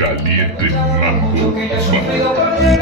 caliente mambo,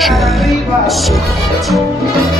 mambo, soda.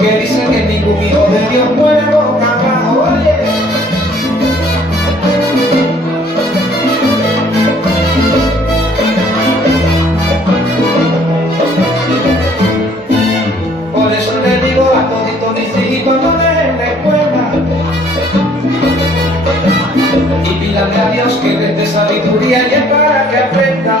Sabiduría y es para que aprendan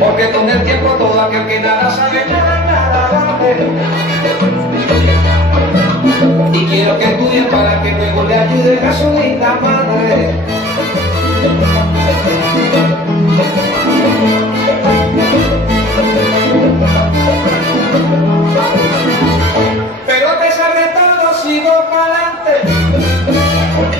Porque con el tiempo todo aquel que nada sabe, nada, nada Y quiero que estudien para que luego le ayuden a su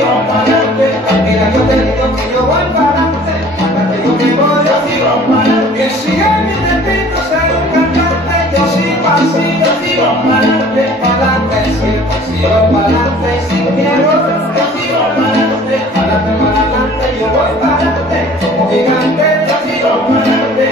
Yo sigo pa'lante, mira yo te digo que yo voy pa'lante Pa'lante yo que voy, yo sigo pa'lante Que si es mi destino ser un cantante Yo sigo así, yo sigo pa'lante, pa'lante Siempre sigo pa'lante, sin miedo Yo sigo pa'lante, pa'lante, pa'lante Yo voy pa'lante, como gigante Yo sigo pa'lante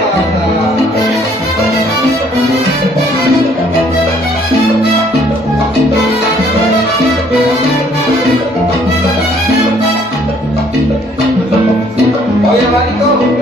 Thank you.